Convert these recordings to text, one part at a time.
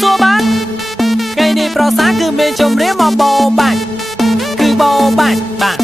សួរបាទថ្ងៃនេះប្រសាគឺមានជំរាបមកបោបាច់គឺបោបាច់បាទ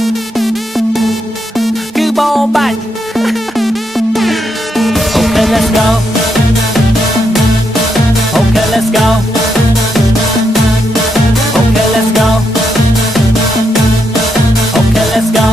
គឺបោបាច់ Okay let's go Okay let's go Okay let's go Okay let's go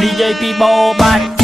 DJ ពីបោបាច់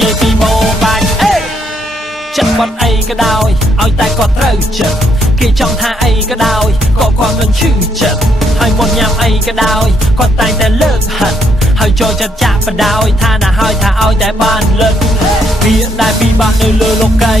DJ ពីបោបាច់អេចិត្តគាត់អីក៏ដោយឲ្យតែគាត់ត្រូវចិត្តគេចង់ថាអីក៏ដោយក៏គាត់មិនឈឺចិត្តហើយមុនញ៉ាំអីក៏ដោយគាត់តែងតែលើកហិតហើយចូលចិត្តចាក់បដោយថាណាហើយថាឲ្យតែបានលើកវាដែលពីបាក់នៅលើលោកី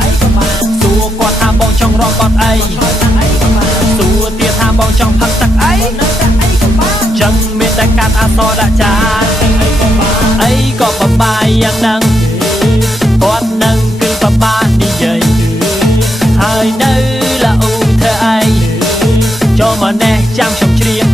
អីក៏បានសួរគាត់ថាបងចង់រកគាត់អីសួរទៀតថាបងចង់ផឹកទឹកអីចឹងមានតែកាត់អសរដាក់ចានអីក៏បបាយ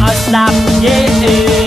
ខ្ញុំច្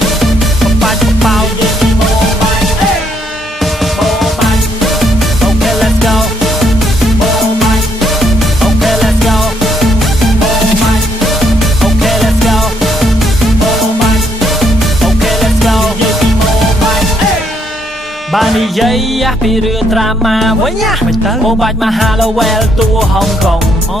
បាននិយាយពីរឿងត្រាម៉ាវិញណាមិនទៅបូបាច់មហាឡូវែលតួហុងកុងអូ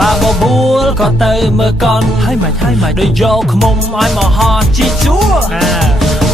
បាបបួលក៏ទៅមើលកនហើយមិនហើយមិនដូចយកខ្មុំឲ្យមកហោះជីជួអា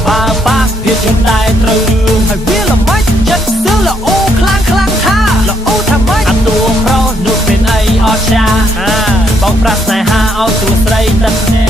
បើបាក់វាជិនដែរត្រូវរឿងហើយវាល្មិចចិត្តស្ទើរល្អខ្លាំងខ្លាំងថាល្អថាម៉េចអាតួប្រុសនោះមានអីអស្ចារ្យអាបងប្រាស្នេហាឲ្យតួស្រីទឹកណែ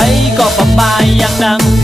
អីក៏បបាយយ៉ាងហ្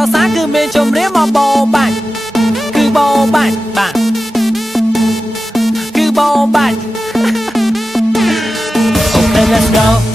ប្រសាគឺមានជំរាបមកបោបាច់គឺបោបាច់បាទគឺបោបាច់ Okay let's go